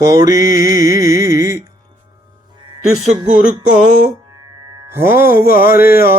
ਪੌੜੀ ਤਿਸ ਗੁਰ ਕੋ ਹਾਂ ਵਾਰਿਆ।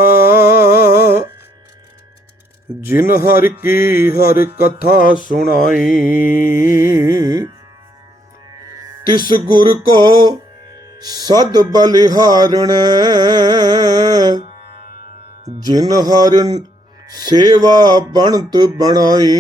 ਜਿਨ ਹਰ ਕੀ ਹਰ ਕਥਾ ਸੁਣਾਈ, ਤਿਸ ਗੁਰ ਕੋ ਸਦ ਬਲਿਹਾਰਣ ਜਿਨ ਹਰ ਸੇਵਾ ਬਣਤ ਬਣਾਈ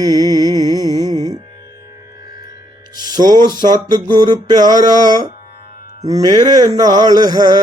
ਸੋ ਸਤਿਗੁਰ ਪਿਆਰਾ ਮੇਰੇ ਨਾਲ ਹੈ।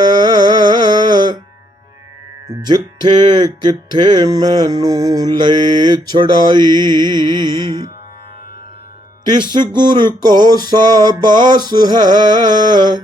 ਜਿੱਥੇ ਕਿੱਥੇ ਮੈਨੂੰ ਲੈ ਛੜਾਈ ਤਿਸ ਗੁਰ ਕੋ ਸਾਬਾਸ ਹੈ।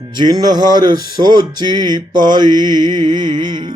ਜਿਨ ਹਰ ਸੋਜੀ ਪਾਈ,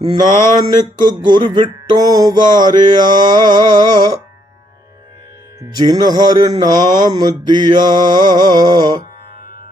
ਨਾਨਕ ਗੁਰ ਵਿਟੋਂ ਵਾਰਿਆ ਜਿਨ ਹਰ ਨਾਮ ਦਿਆ,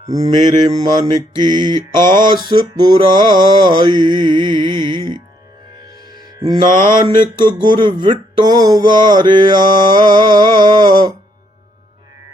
ਮੇਰੇ ਮਨ ਕੀ ਆਸ ਪੁਰਾਈ। ਨਾਨਕ ਗੁਰ ਵਿਟੋਂ ਵਾਰਿਆ,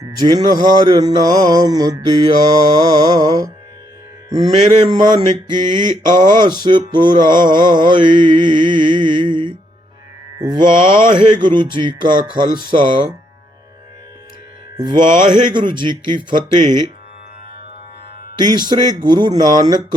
ਜਿਨ ਹਰ ਨਾਮ ਦਿਆ, ਮੇਰੇ ਮਨ ਕੀ ਆਸ ਪੁਰਾਈ। ਵਾਹਿਗੁਰੂ ਜੀ ਕਾ ਖਾਲਸਾ ਵਾਹਿਗੁਰੂ ਜੀ ਕੀ ਫਤਿਹ। ਤੀਸਰੇ ਗੁਰੂ ਨਾਨਕ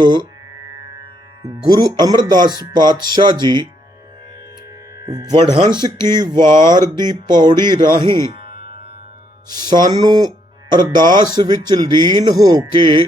ਗੁਰੂ ਅਮਰਦਾਸ ਪਾਤਸ਼ਾਹ ਜੀ ਵਡਹੰਸ ਕੀ ਵਾਰ ਦੀ ਪੌੜੀ ਰਾਹੀਂ ਸਾਨੂੰ ਅਰਦਾਸ ਵਿੱਚ ਲੀਨ ਹੋ ਕੇ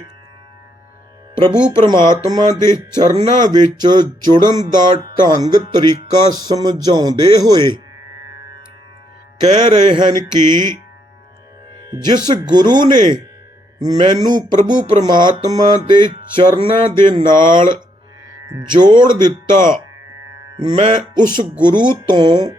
ਪ੍ਰਭੂ ਪਰਮਾਤਮਾ ਦੇ ਚਰਨਾਂ ਵਿੱਚ ਜੁੜਨ ਦਾ ਢੰਗ ਤਰੀਕਾ ਸਮਝਾਉਂਦੇ ਹੋਏ ਕਹਿ ਰਹੇ ਹਨ ਕਿ ਜਿਸ ਗੁਰੂ ਨੇ ਮੈਨੂੰ ਪ੍ਰਭੂ ਪ੍ਰਮਾਤਮਾ ਦੇ ਚਰਨਾਂ ਦੇ ਨਾਲ ਜੋੜ ਦਿੱਤਾ, ਮੈਂ ਉਸ ਗੁਰੂ ਤੋਂ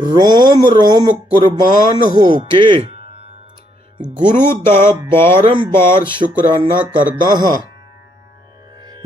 ਰੋਮ ਰੋਮ ਕੁਰਬਾਨ ਹੋ ਕੇ ਗੁਰੂ ਦਾ ਬਾਰੰਬਾਰ ਸ਼ੁਕਰਾਨਾ ਕਰਦਾ ਹਾਂ।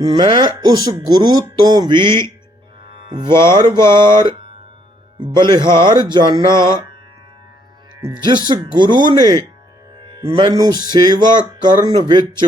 ਮੈਂ ਉਸ ਗੁਰੂ ਤੋਂ ਵੀ ਵਾਰ-ਵਾਰ ਬਲਿਹਾਰ ਜਾਣਾ ਜਿਸ ਗੁਰੂ ਨੇ ਮੈਨੂੰ ਸੇਵਾ ਕਰਨ ਵਿੱਚ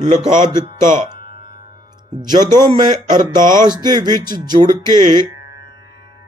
ਲਗਾ ਦਿੱਤਾ। ਜਦੋਂ ਮੈਂ ਅਰਦਾਸ ਦੇ ਵਿੱਚ ਜੁੜ ਕੇ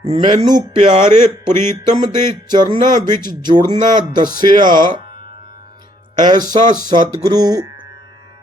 ਮੈਨੂੰ ਪਿਆਰੇ ਪ੍ਰੀਤਮ ਦੇ ਚਰਨਾਂ ਵਿੱਚ ਜੁੜਨਾ ਦੱਸਿਆ, ਐਸਾ ਸਤਿਗੁਰੂ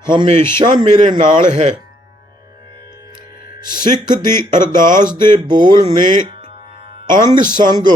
ਹਮੇਸ਼ਾ ਮੇਰੇ ਨਾਲ ਹੈ। ਸਿੱਖ ਦੀ ਅਰਦਾਸ ਦੇ ਬੋਲ ਨੇ ਅੰਗ ਸੰਗ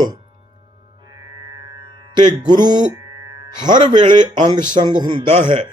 ਤੇ ਗੁਰੂ ਹਰ ਵੇਲੇ ਅੰਗ ਸੰਗ ਹੁੰਦਾ ਹੈ।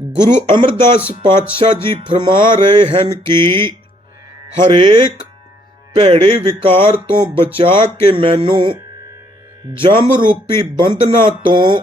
ਗੁਰੂ ਅਮਰਦਾਸ ਪਾਤਸ਼ਾਹ ਜੀ ਫਰਮਾ ਰਹੇ ਹਨ ਕਿ ਹਰੇਕ ਭੈੜੇ ਵਿਕਾਰ ਤੋਂ ਬਚਾ ਕੇ ਮੈਨੂੰ ਜਮ ਰੂਪੀ ਬੰਧਨਾਂ ਤੋਂ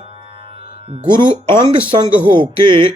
ਗੁਰੂ ਅੰਗ ਸੰਗ ਹੋ ਕੇ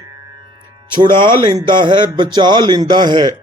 ਛੁਡਾ ਲੈਂਦਾ ਹੈ, ਬਚਾ ਲੈਂਦਾ ਹੈ।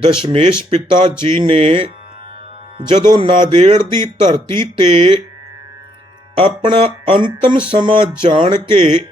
ਦਸ਼ਮੇਸ਼ ਪਿਤਾ ਜੀ ਨੇ ਜਦੋਂ ਨਾਦੇੜ ਦੀ ਧਰਤੀ ਤੇ ਆਪਣਾ ਅੰਤਮ ਸਮਾਂ ਜਾਣ ਕੇ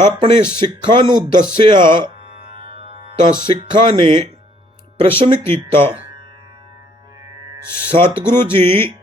ਆਪਣੇ ਸਿੱਖਾਂ ਨੂੰ ਦੱਸਿਆ, ਤਾਂ ਸਿੱਖਾਂ ਨੇ ਪ੍ਰਸ਼ਨ ਕੀਤਾ, ਸਤਿਗੁਰੂ ਜੀ,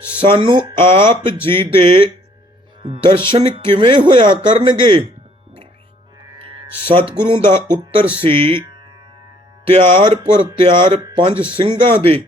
ਸਾਨੂੰ ਆਪ ਜੀ ਦੇ ਦਰਸ਼ਨ ਕਿਵੇਂ ਹੋਇਆ ਕਰਨਗੇ? ਸਤਿਗੁਰੂ ਦਾ ਉੱਤਰ ਸੀ ਤਿਆਰ ਪਰ ਤਿਆਰ ਪੰਜ ਸਿੰਘਾਂ ਦੇ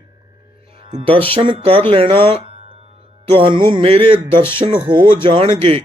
ਦਰਸ਼ਨ ਕਰ ਲੈਣਾ ਤੁਹਾਨੂੰ ਮੇਰੇ ਦਰਸ਼ਨ ਹੋ ਜਾਣਗੇ।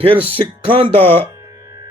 ਫਿਰ ਸਿੱਖਾਂ ਦਾ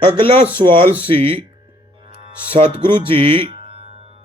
ਅਗਲਾ ਸਵਾਲ ਸੀ, ਸਤਿਗੁਰੂ ਜੀ,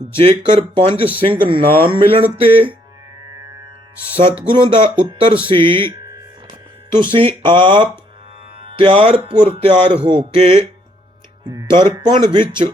ਜੇਕਰ ਪੰਜ ਸਿੰਘ ਨਾਮ ਮਿਲਣ ਤੇ ਸਤਿਗੁਰੂ ਦਾ ਉੱਤਰ ਸੀ, ਤੁਸੀਂ ਆਪ ਤਿਆਰ ਪੁਰ ਤਿਆਰ ਹੋ ਕੇ ਦਰਪਣ ਵਿੱਚ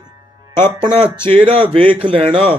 ਆਪਣਾ ਚਿਹਰਾ ਵੇਖ ਲੈਣਾ।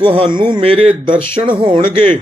ਤੁਹਾਨੂੰ ਮੇਰੇ ਦਰਸ਼ਨ ਹੋਣਗੇ।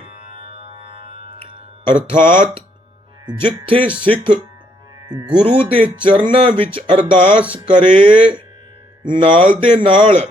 ਅਰਥਾਤ ਜਿੱਥੇ ਸਿੱਖ ਗੁਰੂ ਦੇ ਚਰਨਾਂ ਵਿੱਚ ਅਰਦਾਸ ਕਰੇ, ਨਾਲ ਦੇ ਨਾਲ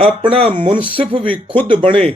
ਆਪਣਾ ਮੁਨਸਿਫ ਵੀ ਖੁਦ ਬਣੇ।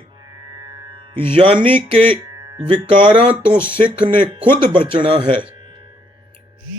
ਯਾਨੀ ਕਿ ਵਿਕਾਰਾਂ ਤੋਂ ਸਿੱਖ ਨੇ ਖੁਦ ਬਚਣਾ ਹੈ।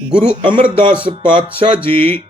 ਗੁਰੂ ਅਮਰਦਾਸ ਪਾਤਸ਼ਾਹ ਜੀ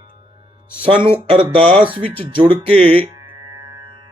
ਸਾਨੂੰ ਅਰਦਾਸ ਵਿੱਚ ਜੁੜ ਕੇ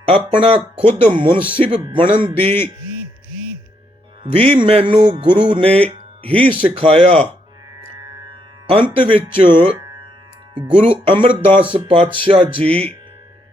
ਆਪਣਾ ਖੁਦ ਮੁਨਸਿਬ ਬਣਨ ਦੀ ਵੀ ਮੈਨੂੰ ਗੁਰੂ ਨੇ ਹੀ ਸਿਖਾਇਆ। ਅੰਤ ਵਿੱਚ ਗੁਰੂ ਅਮਰਦਾਸ ਪਾਤਸ਼ਾਹ ਜੀ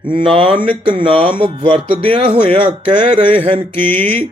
ਨਾਨਕ ਨਾਮ ਵਰਤਦਿਆਂ ਹੋਇਆਂ ਕਹਿ ਰਹੇ ਹਨ ਕਿ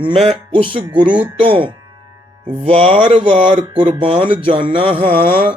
ਮੈਂ ਉਸ ਗੁਰੂ ਤੋਂ ਵਾਰ-ਵਾਰ ਕੁਰਬਾਨ ਜਾਣਾ ਹਾਂ,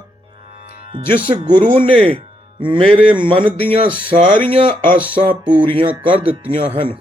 ਜਿਸ ਗੁਰੂ ਨੇ ਮੇਰੇ ਮਨ ਦੀਆਂ ਸਾਰੀਆਂ ਆਸਾਂ ਪੂਰੀਆਂ ਕਰ ਦਿੱਤੀਆਂ ਹਨ।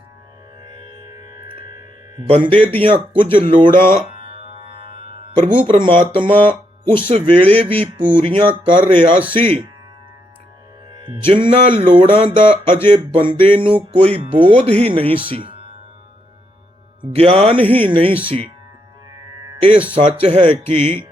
ਬੰਦੇ ਦੀਆਂ ਕੁਝ ਲੋੜਾਂ ਪ੍ਰਭੂ ਪਰਮਾਤਮਾ ਉਸ ਵੇਲੇ ਵੀ ਪੂਰੀਆਂ ਕਰ ਰਿਹਾ ਸੀ ਜਿਨ੍ਹਾਂ ਲੋੜਾਂ ਦਾ ਅਜੇ ਬੰਦੇ ਨੂੰ ਕੋਈ ਬੋਧ ਹੀ ਨਹੀਂ ਸੀ, ਗਿਆਨ ਹੀ ਨਹੀਂ ਸੀ। ਇਹ ਸੱਚ ਹੈ ਕਿ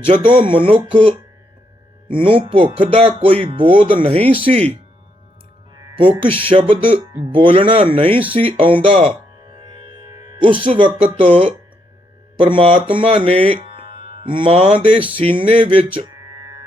ਜਦੋਂ ਮਨੁੱਖ ਨੂੰ ਭੁੱਖ ਦਾ ਕੋਈ ਬੋਧ ਨਹੀਂ ਸੀ। ਭੁੱਖ ਸ਼ਬਦ ਬੋਲਣਾ ਨਹੀਂ ਸੀ ਆਉਂਦਾ। ਉਸ ਵਕਤ ਪਰਮਾਤਮਾ ਨੇ ਮਾਂ ਦੇ ਸੀਨੇ ਵਿੱਚ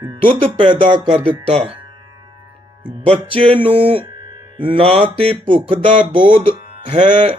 ਦੁੱਧ ਪੈਦਾ ਕਰ ਦਿੱਤਾ। ਬੱਚੇ ਨੂੰ ਨਾ ਤੇ ਭੁੱਖ ਦਾ ਬੋਧ ਹੈ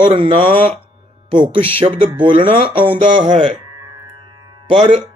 ਔਰ ਨਾ ਭੁੱਖ ਸ਼ਬਦ ਬੋਲਣਾ ਆਉਂਦਾ ਹੈ। ਪਰ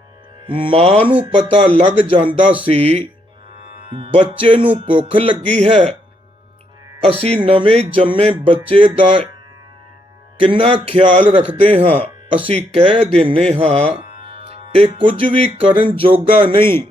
ਮਾਂ ਨੂੰ ਪਤਾ ਲੱਗ ਜਾਂਦਾ ਸੀ, ਬੱਚੇ ਨੂੰ ਭੁੱਖ ਲੱਗੀ ਹੈ। ਅਸੀਂ ਨਵੇਂ ਜੰਮੇ ਬੱਚੇ ਦਾ ਕਿੰਨਾ ਖਿਆਲ ਰੱਖਦੇ ਹਾਂ, ਅਸੀਂ ਕਹਿ ਦਿੰਨੇ ਹਾਂ, ਇਹ ਕੁਝ ਵੀ ਕਰਨ ਜੋਗਾ ਨਹੀਂ।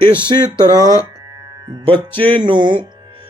ਇਸੇ ਤਰ੍ਹਾਂ ਬੱਚੇ ਨੂੰ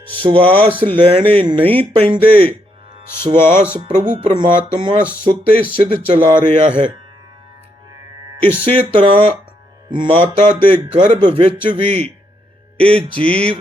ਸਵਾਸ ਲੈਣੇ ਨਹੀਂ ਪੈਂਦੇ। ਸਵਾਸ ਪ੍ਰਭੂ ਪਰਮਾਤਮਾ ਸੁੱਤੇ ਸਿੱਧ ਚਲਾ ਰਿਹਾ ਹੈ। ਇਸੇ ਤਰ੍ਹਾਂ ਮਾਤਾ ਦੇ ਗਰਭ ਵਿੱਚ ਵੀ ਇਹ ਜੀਵ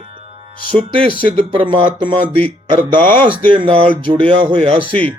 ਸੁਤੇ ਸਿੱਧ ਪਰਮਾਤਮਾ ਦੀ ਅਰਦਾਸ ਦੇ ਨਾਲ ਜੁੜਿਆ ਹੋਇਆ ਸੀ।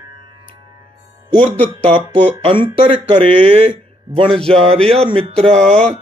ਉਰਦ ਤਪ ਅੰਤਰ ਕਰੇ ਵਣਜਾਰਿਆ ਮਿੱਤਰਾ,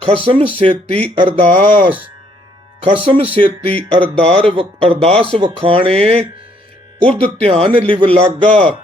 ਖਸਮ ਸੇਤੀ ਅਰਦਾਸ, ਖਸਮ ਸੇਤੀ ਅਰਦਾਰ ਅਰਦਾਸ ਵਖਾਣੇ ਉਰਦ ਧਿਆਨ ਲਿਵ ਲਾਗਾ।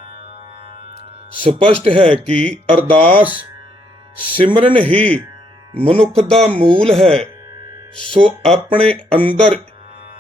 ਸਪਸ਼ਟ ਹੈ ਕਿ ਅਰਦਾਸ ਸਿਮਰਨ ਹੀ ਮਨੁੱਖ ਦਾ ਮੂਲ ਹੈ, ਸੋ ਆਪਣੇ ਅੰਦਰ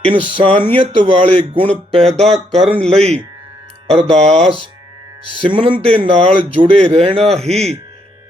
ਇਨਸਾਨੀਅਤ ਵਾਲੇ ਗੁਣ ਪੈਦਾ ਕਰਨ ਲਈ ਅਰਦਾਸ ਸਿਮਰਨ ਦੇ ਨਾਲ ਜੁੜੇ ਰਹਿਣਾ ਹੀ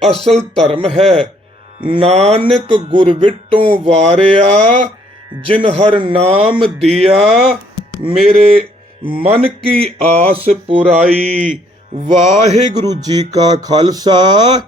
ਅਸਲ ਧਰਮ ਹੈ। ਨਾਨਕ ਗੁਰ ਵਿਟੋਂ ਵਾਰਿਆ, ਜਿਨ ਹਰ ਨਾਮ ਦਿਆ, ਮੇਰੇ ਮਨ ਕੀ ਆਸ ਪੁਰਾਈ। ਵਾਹਿਗੁਰੂ ਜੀ ਕਾ ਖਾਲਸਾ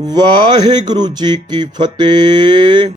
ਵਾਹਿਗੁਰੂ ਜੀ ਕੀ ਫਤਿਹ।